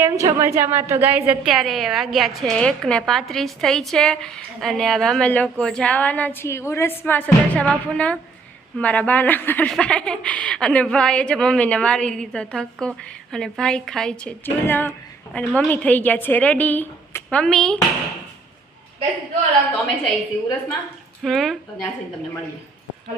કેમ છો મજામાં? તો ગાઈઝ અત્યારે વાગ્યા છે એક ને પાંત્રીસ થઈ છે અને હવે અમે લોકો જવાના છીએ ઉરસમાં સદરશા બાપુના મારા બાના ભાઈ અને ભાઈએ જે મમ્મીને મારી દીધો ધક્કો અને ભાઈ ખાય છે ચૂલા અને મમ્મી થઈ ગયા છે ready mummy?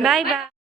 Bye bye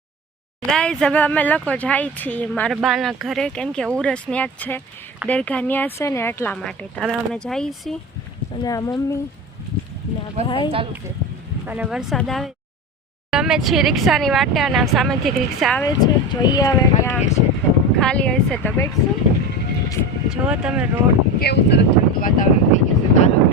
guys હવે અમે લોકો જાય છીએ મારા બાના ઘરે. કેમ કે ઉરસ ત્યાં જ છે દરગાહ ત્યાં છે ને એટલા માટે. તો હવે અમે જઈએ છીએ અને આ મમ્મી ને આ ભાઈ છે. અને વરસાદ આવે અમે છીએ રિક્ષાની વાટે અને સામેથી રિક્ષા આવે છે. જોઈએ હવે ત્યાં ખાલી હશે તો બેઠશું જુઓ તમે રોડ. કેવું સરસ ઠંડુ વાતાવરણ થઈ ગયું છે.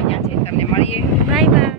ત્યાં તમને મળીએ. બાય બાય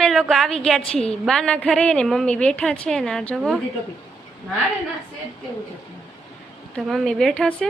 અમે લોકો આવી ગયા છીએ. બાના ઘરે ને મમ્મી બેઠા છે ને આ છે તો મમ્મી બેઠા છે.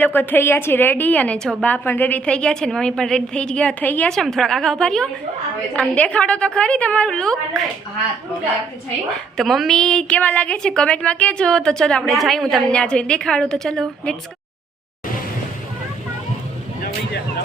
લોકો થઈ ગયા છે રેડી અને જો બા પણ રેડી થઈ ગયા છે ને મમ્મી પણ રેડી થઈ ગયા થઈ ગયા છે. આમ થોડાક આગળ ઊભા રહ્યો. આમ દેખાડો તો ખરી તમારું લુક તો મમ્મી કેવા લાગે છે? કમેન્ટમાં કહેજો તો ચલો આપણે જાય હું તમને ત્યાં જઈને દેખાડું. તો ચલો લેટ્સ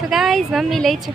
تو گائز ممی لئی چھ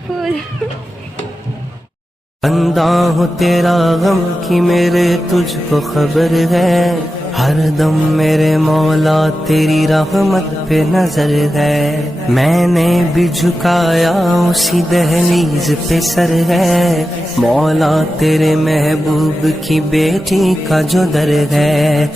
بندہ ہو تیرا غم کی میرے تجھ کو خبر ہے۔ ہر دم میرے مولا تیری رحمت پہ نظر ہے۔ میں نے بھی جھکایا اسی دہلیز پہ سر ہے۔ مولا تیرے محبوب کی بیٹی کا جو در ہے۔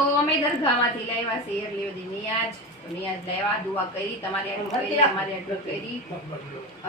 તો અમે દરગાહમાંથી લાવ્યા છે એટલે બધી નિયાજ. નિયાજ લાવ્યા દુઆ કરી તમારી કરી અમારી આટલું કરી.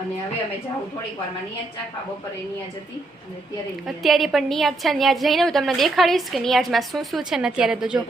અને હવે અમે જાઉં થોડીક વારમાં નિયાજ ચાખવા. બપોરે નિયાજ હતી અને અત્યારે અત્યારે પણ નિયાજ છે. નિયાજ જઈને હું તમને દેખાડીશ કે નિયાજમાં શું શું છે ને અત્યારે તો જો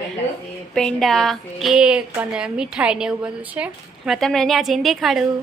પેંડા કેક અને મીઠાઈ ને એવું બધું છે. હમણાં તમને ત્યાં જઈને દેખાડું.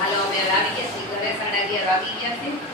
હાલો અમે આવી ગયા છીએ. ઘરે સાડા અગિયાર વાગી ગયા છે અને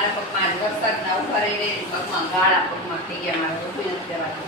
મારા પગમાં વરસાદના ઊભા રહી રહી પગમાં ગાળા પગમાં થઈ ગયા, મારા ઊભી નથી રહેવાતું.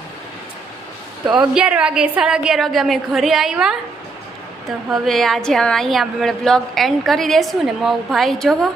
તો અગિયાર વાગે, સાડા અગિયાર વાગે અમે ઘરે આવ્યા. તો હવે આજે અહીંયા આપણે બ્લોગ એન્ડ કરી દેશું ને મારું ભાઈ જોવો.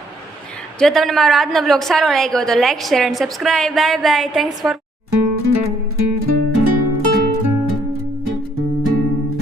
જો તમને મારો આજનો બ્લોગ સારો લાગ્યો તો like, share and subscribe bye bye. Thanks for